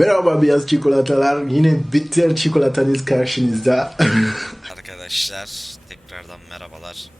Merhaba beyaz çikolatalar. Yine bitter çikolatanız karşınızda. Arkadaşlar tekrardan merhabalar.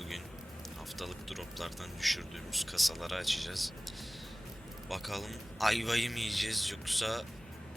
Bugün haftalık droplardan düşürdüğümüz kasaları açacağız. Bakalım ayvayı mı yiyeceğiz yoksa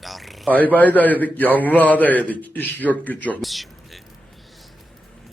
yar Ayvayı da yedik, yavrağı da yedik. İş yok güç yok. şimdi.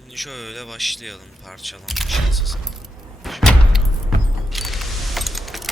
Şimdi şöyle başlayalım parçalanmış kasası.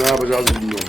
Ne yapacağız bilmiyorum.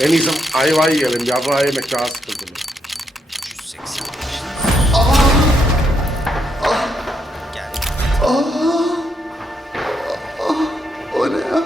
En iyisi ayvayı yiyelim. Yavrağı yemek daha sıkıntılı. 380. Gel. o ne ya?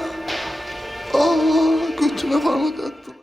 Aa, götüme parmak attım.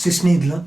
Ses neydi lan?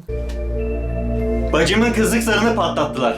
Bacımın kızlık zarını patlattılar.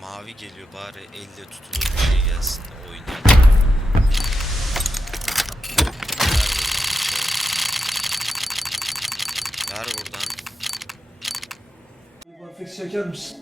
Mavi geliyor bari elle tutulur bir şey gelsin de oynayalım. Ver buradan bir. Barfix çeker misin?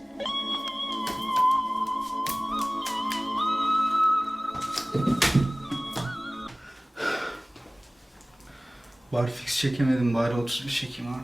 Barfix çekemedim bari 31 çekeyim abi.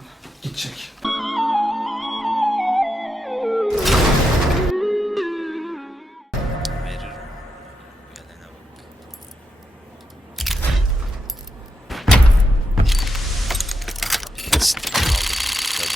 Aldım.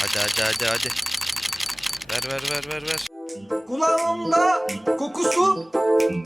Hadi hadi hadi hadi. Ver ver ver ver ver. Kulağımda kokusu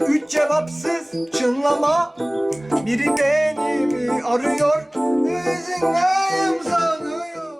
Üç cevapsız çınlama Biri beni mi arıyor Yüzündeyim sanıyor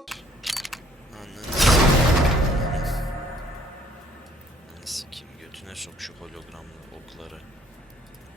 sikim götüne sok şu hologramlı okları.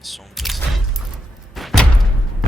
Son kasa.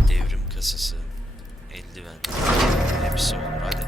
Devrim kasası. Eldiven. Hepsi olur hadi.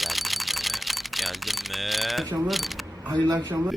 Geldim mi? Geldim mi? Akşamlar. Hayırlı akşamlar.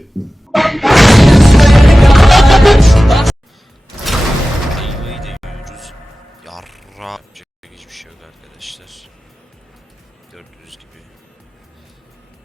400 gibi.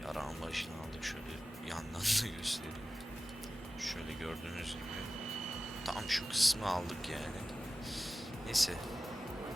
Yarağın başını aldım şöyle yandan da göstereyim. Şöyle gördüğünüz gibi. Tam şu kısmı aldık yani. Neyse.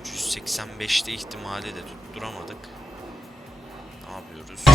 185'te ihtimali de tutturamadık. Ne yapıyoruz?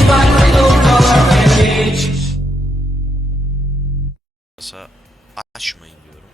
Kasa açmayın diyorum.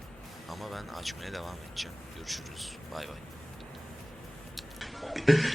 Ama ben açmaya devam edeceğim. Görüşürüz. Bay bay.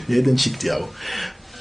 Jeden çıktı ya bu.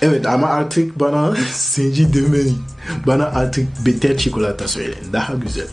Evet ama artık bana zenci demeyin. Bana artık bitter çikolata söyleyin. Daha güzel.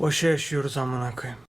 Boşa yaşıyoruz amına koyayım